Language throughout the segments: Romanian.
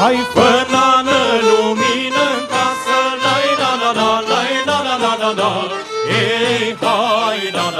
Haifa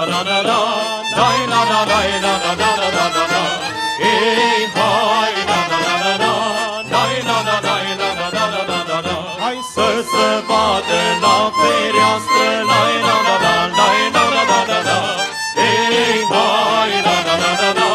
da da da da, dai da da dai da da da da da da da, hey hoy da da da da da, dai da da dai da da da da da da da. Hai să se vadă la fereastră, dai da da da, dai da da da da da, hey hoy da da da da da,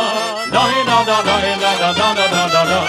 dai da da dai da da da da da da da,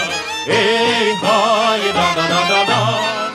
hey hoy da da da da da,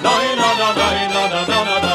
dai da da dai da da da da da.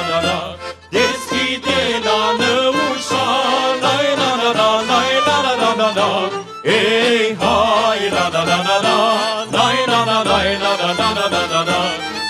えいはいらだだだらないらだないらだらだだだら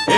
え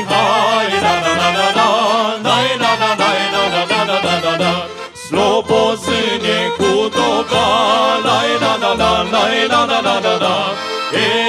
いはいらだだだらないらだないらだだらだだだスローポーズに行とかないらだだないらだだだらえい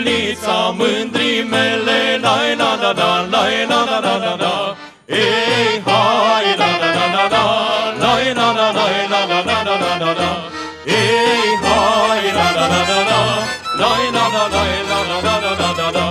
ulița mândrii mele, la la la la la la la la la la. Ei, hai, la la la la la, la la la la la la la la la la la. Ei, hai, la la la la la, la la la la la la la la la la la.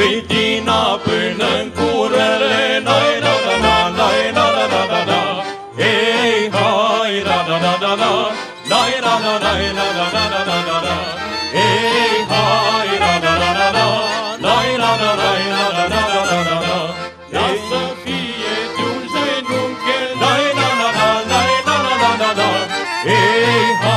Îi tina până-n curele, la la la la la la la la la la. Ei, hai, la la la la la, la la la la la la la la la la la. Ei, hai,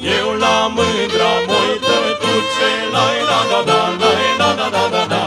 Eu la mândra moi tătuce, lai la da da, lai la da da da da.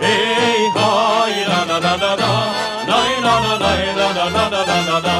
Ei, hai, la da da da da, lai la da da la da da da da da.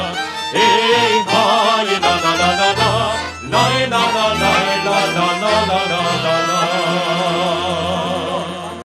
Ei, hai, la da da da da, lai la